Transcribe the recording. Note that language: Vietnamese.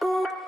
Thank